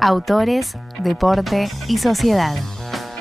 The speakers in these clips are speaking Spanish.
Autores, deporte y sociedad.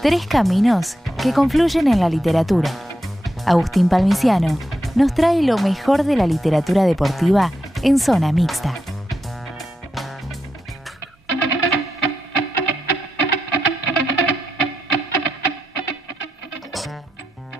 Tres caminos que confluyen en la literatura. Agustín Palmiciano nos trae lo mejor de la literatura deportiva en zona mixta.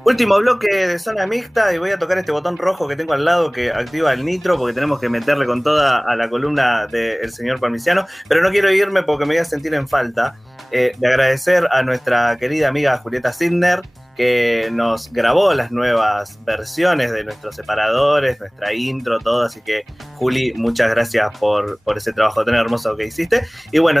Último bloque de zona mixta y voy a tocar este botón rojo que tengo al lado que activa el nitro porque tenemos que meterle con toda a la columna del señor Parmiciano. Pero no quiero irme porque me voy a sentir en falta eh, de agradecer a nuestra querida amiga Julieta Sidner que nos grabó las nuevas versiones de nuestros separadores, nuestra intro, todo. Así que, Juli, muchas gracias por, ese trabajo tan hermoso que hiciste. Y bueno,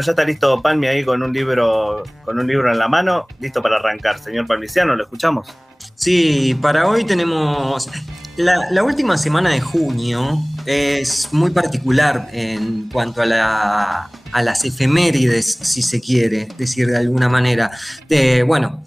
ya está listo Palmi ahí con un libro, con un libro en la mano, listo para arrancar. Señor Palmiciano, ¿lo escuchamos? Sí, para hoy tenemos. La, última semana de junio es muy particular en cuanto a, la, a las efemérides, si se quiere decir de alguna manera. De, bueno,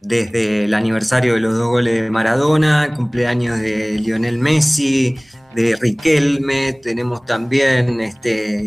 desde el aniversario de los dos goles de Maradona, cumpleaños de Lionel Messi, de Riquelme, tenemos también este,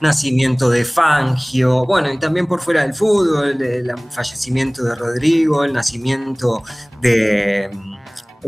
nacimiento de Fangio, bueno, y también por fuera del fútbol, el, fallecimiento de Rodrigo, el nacimiento de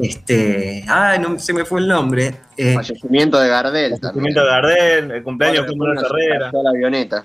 este, ay, no se me fue el nombre. Eh, fallecimiento de Gardel. Fallecimiento de Gardel, el cumpleaños de una carrera. La avioneta.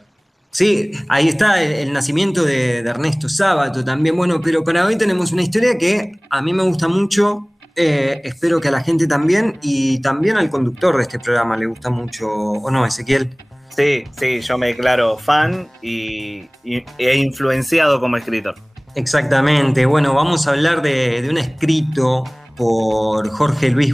Sí, ahí está el, nacimiento de, Ernesto Sábato también. Bueno, pero para hoy tenemos una historia que a mí me gusta mucho. Eh, espero que a la gente también y también al conductor de este programa le gusta mucho, ¿o no, Ezequiel? Sí, sí, yo me declaro fan y, he influenciado como escritor. Exactamente. Bueno, vamos a hablar de, de un escrito por Jorge Luis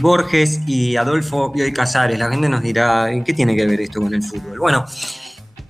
Borges y Adolfo Bioy Casares. La gente nos dirá, ¿qué tiene que ver esto con el fútbol? Bueno,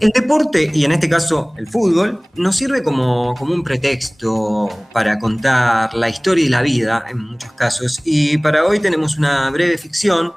el deporte, y en este caso el fútbol, nos sirve como, un pretexto para contar la historia y la vida, en muchos casos. Y para hoy tenemos una breve ficción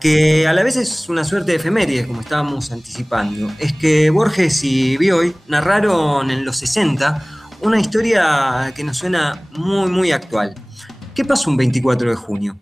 que a la vez es una suerte de efemérides, como estábamos anticipando. Es que Borges y Bioy narraron en los 60 una historia que nos suena muy, muy actual. ¿Qué pasó un 24 de junio?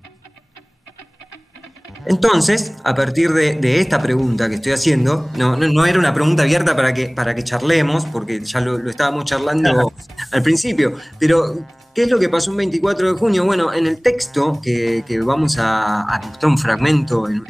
Entonces, a partir de, esta pregunta que estoy haciendo, no, no, era una pregunta abierta para que, para que charlemos, porque ya lo, estábamos charlando al principio, pero ¿qué es lo que pasó un 24 de junio? Bueno, en el texto que, vamos a, mostrar un fragmento en,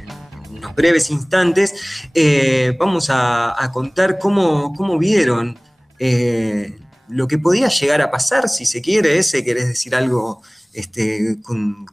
unos breves instantes, eh, vamos a, contar cómo, cómo vieron eh, lo que podía llegar a pasar, si se quiere, ese, querés decir algo este, con,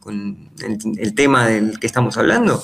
el, tema del que estamos hablando?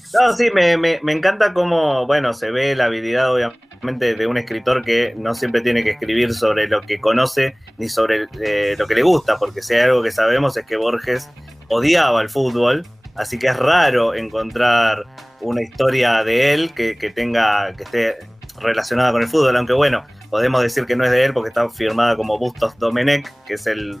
No, sí, me, encanta cómo, bueno, se ve la habilidad, obviamente, de un escritor que no siempre tiene que escribir sobre lo que conoce ni sobre eh, lo que le gusta, porque si hay algo que sabemos es que Borges odiaba el fútbol, así que es raro encontrar una historia de él que, que tenga, que esté relacionada con el fútbol, aunque bueno, podemos decir que no es de él porque está firmada como Bustos Domenech, que es el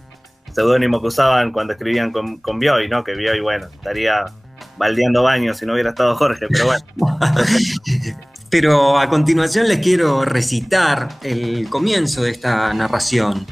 seudónimo que usaban cuando escribían con, con Bioy, ¿no? Que Bioy, bueno, estaría baldeando baños si no hubiera estado Jorge, pero bueno. pero a continuación les quiero recitar el comienzo de esta narración.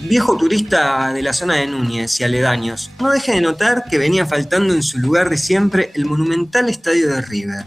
Viejo turista de la zona de Núñez y aledaños, no deje de notar que venía faltando en su lugar de siempre el monumental estadio de River.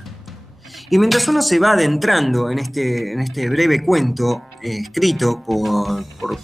Y mientras uno se va adentrando en este, en este breve cuento eh, escrito por, por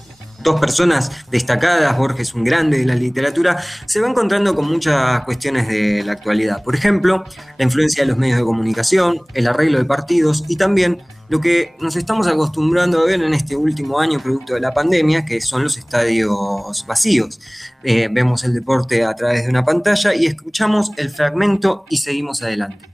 dos personas destacadas, Borges un grande de la literatura, se va encontrando con muchas cuestiones de la actualidad. Por ejemplo, la influencia de los medios de comunicación, el arreglo de partidos y también lo que nos estamos acostumbrando a ver en este último año producto de la pandemia, que son los estadios vacíos. Eh, vemos el deporte a través de una pantalla y escuchamos el fragmento y seguimos adelante.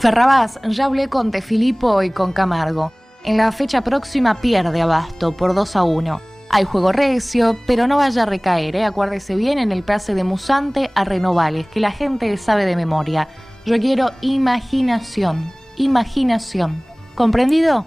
Ferrabás, ya hablé con Tefilipo y con Camargo. En la fecha próxima pierde Abasto por 2 a 1. Hay juego recio, pero no vaya a recaer, ¿eh? acuérdese bien en el pase de Musante a Renovales, que la gente sabe de memoria. Yo quiero imaginación, imaginación. ¿Comprendido?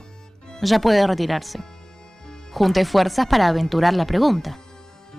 Ya puede retirarse. Junte fuerzas para aventurar la pregunta.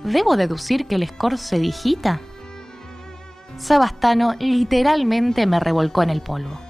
¿Debo deducir que el score se digita? Sabastano literalmente me revolcó en el polvo.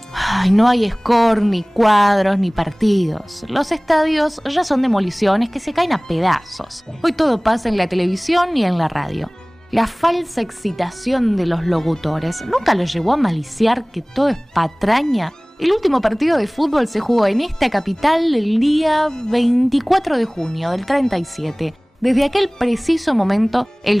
Ay, no hay score, ni cuadros, ni partidos. Los estadios ya son demoliciones que se caen a pedazos. Hoy todo pasa en la televisión y en la radio. la falsa excitación de los locutores nunca los llevó a maliciar que todo es patraña. El último partido de fútbol se jugó en esta capital el día 24 de junio del 37. Desde aquel preciso momento, el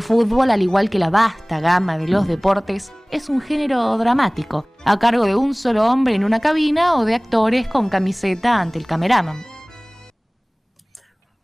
fútbol, al igual que la vasta gama de los deportes, es un género dramático, a cargo de un solo hombre en una cabina o de actores con camiseta ante el cameraman.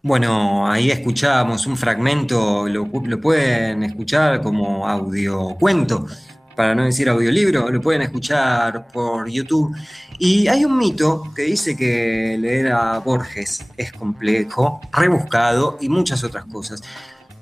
Bueno, ahí escuchábamos un fragmento, lo, pueden escuchar como audio cuento, para no decir audiolibro, lo pueden escuchar por YouTube. Y hay un mito que dice que leer a Borges es complejo, rebuscado y muchas otras cosas.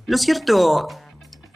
Lo cierto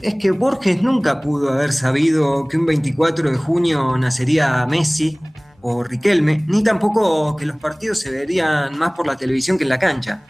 es que Borges nunca pudo haber sabido que un 24 de junio nacería Messi o Riquelme, ni tampoco que los partidos se verían más por la televisión que en la cancha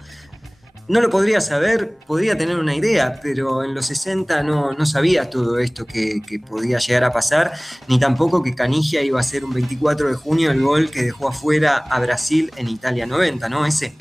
no lo podría saber, podría tener una idea, pero en los 60 no, no sabía todo esto que, podía llegar a pasar, ni tampoco que Canigia iba a ser un 24 de junio el gol que dejó afuera a Brasil en Italia 90, ¿no? Ese.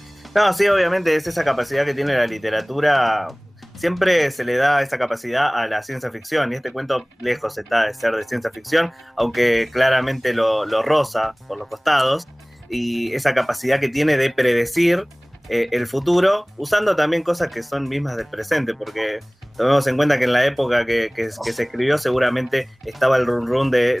No, sí, obviamente es esa capacidad que tiene la literatura. Siempre se le da esa capacidad a la ciencia ficción, y este cuento lejos está de ser de ciencia ficción, aunque claramente lo, lo por los costados, y esa capacidad que tiene de predecir eh, el futuro, usando también cosas que son mismas del presente, porque tomemos en cuenta que en la época que, se escribió seguramente estaba el run run de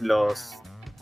los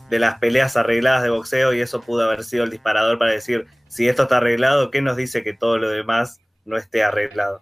de las peleas arregladas de boxeo y eso pudo haber sido el disparador para decir si esto está arreglado, ¿qué nos dice que todo lo demás no esté arreglado?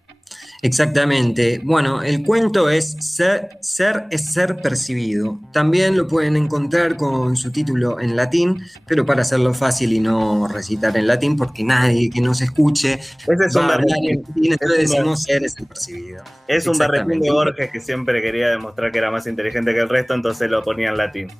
Exactamente. Bueno, el cuento es ser, ser, es ser percibido. También lo pueden encontrar con su título en latín, pero para hacerlo fácil y no recitar en latín, porque nadie que nos escuche Ese es va a hablar en latín, entonces decimos ser es el percibido. Es un berretín de Borges que siempre quería demostrar que era más inteligente que el resto, entonces lo ponía en latín.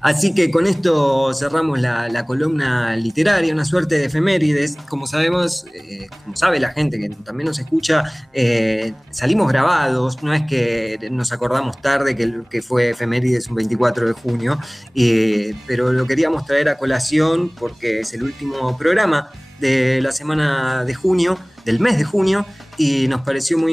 Así que con esto cerramos la, columna literaria, una suerte de efemérides. Como sabemos, eh, como sabe la gente que también nos escucha, eh, salimos grabados, no es que nos acordamos tarde que, fue efemérides un 24 de junio, eh, pero lo queríamos traer a colación porque es el último programa de la semana de junio, del mes de junio, y nos pareció muy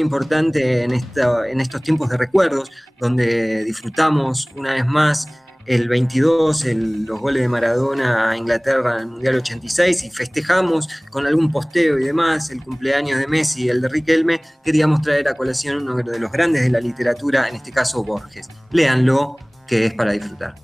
importante en, en estos tiempos de recuerdos, donde disfrutamos una vez más el 22 los goles de Maradona a Inglaterra en el Mundial 86 y festejamos con algún posteo y demás el cumpleaños de Messi y el de Riquelme, queríamos traer a colación uno de los grandes de la literatura, en este caso Borges. Léanlo, que es para disfrutar.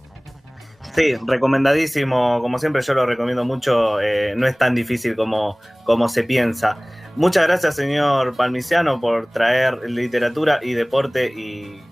Sí, recomendadísimo, como siempre yo lo recomiendo mucho, eh, no es tan difícil como, como se piensa. Muchas gracias señor Palmiciano por traer literatura y deporte y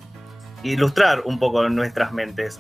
ilustrar un poco nuestras mentes.